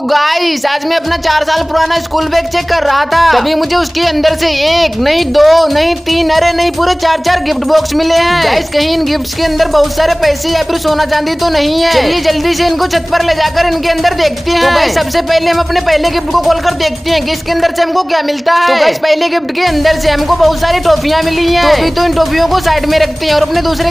तो गाइस आज मैं अपना चार साल पुराना स्कूल बैग चेक कर रहा था। तभी मुझे उसके अंदर से एक नहीं दो नहीं तीन अरे नहीं पूरे चार चार गिफ्ट बॉक्स मिले हैं। गाइस कहीं इन गिफ्ट्स के अंदर बहुत सारे पैसे या फिर सोना चांदी तो नहीं है। चलिए जल्दी से इनको छत पर ले जाकर इनके अंदर देखते हैं। तो गाइस सबसे पहले हम अपने पहले गिफ्ट को खोल कर देखते हैं की इसके अंदर से हमको क्या मिलता है। तो गाइस पहले गिफ्ट के अंदर से हमको बहुत सारी टॉफियाँ मिली है। तो अभी तो इन टॉफियों को साइड में रखते हैं और अपने दूसरे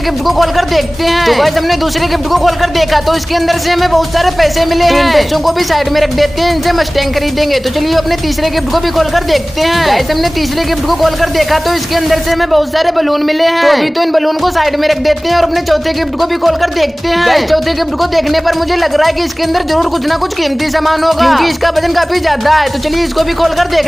गिफ्ट को खोलकर देखते हैं। तो गाइस हमने दूसरे गिफ्ट को खोलकर देखा तो इसके अंदर से हमें बहुत सारे पैसे मिले हैं। पैसों को भी साइड में रख देते हैं इनसे मस्टैंग खरीदेंगे। तो चलिए अपने तीसरे गिफ्ट को भी खोल कर देखते हैं। गाइस हमने तीसरे गिफ्ट को खोलकर देखा तो इसके अंदर से हमें बहुत सारे बलून मिले हैं। तो अभी तो इन बलून को साइड में रख देते हैं और अपने चौथे गिफ्ट को भी खोलकर देखते हैं। चौथे गिफ्ट को देखने पर मुझे लग रहा है कि इसके अंदर ज़रूर कुछ ना कुछ कीमती सामान होगा। क्योंकि इसका वज़न काफ़ी ज़्यादा है। तो चलिए इसको भी खोलकर देख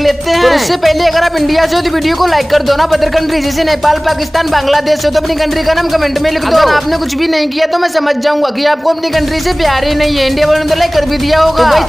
लेते हैं। तो उससे पहले अगर आप इंडिया से हो तो वीडियो को लाइक कर दो ना। अदर कंट्री जैसे नेपाल पाकिस्तान बांग्लादेश हो तो अपनी कंट्री का नाम कमेंट में लिख दो। आपने कुछ भी नहीं किया तो मैं समझ जाऊँगा कि आपको अपनी कंट्री से प्यार ही नहीं है। इंडिया वालों ने तो लाइक कर भी दिया होगा। भाई